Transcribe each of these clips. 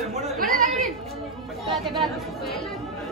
Espérate, espérate.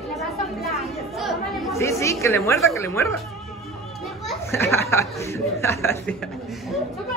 Le va a soplar. Tómale, Sí, sí, que le muerda, que le muerda.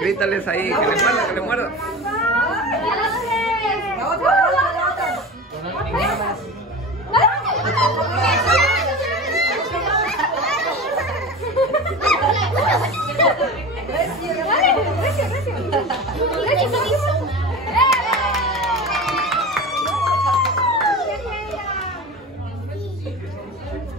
Grítales ahí, que le muerda, que le muerda.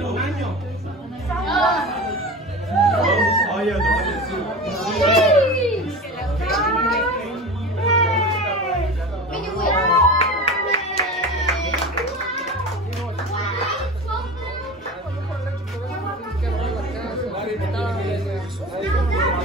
un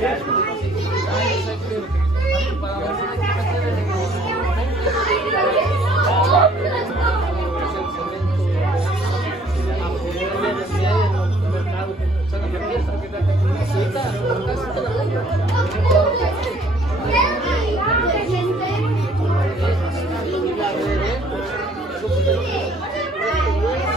Yes.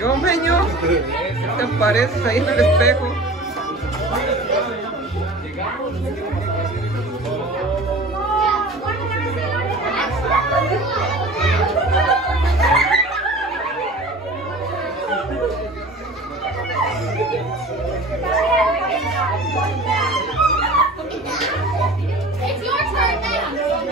Yo, meño, ¿qué te pareces ahí en el espejo?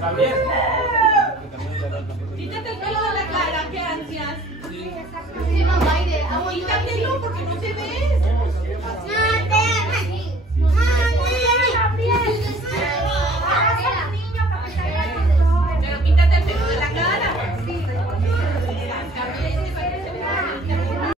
Tá vendo?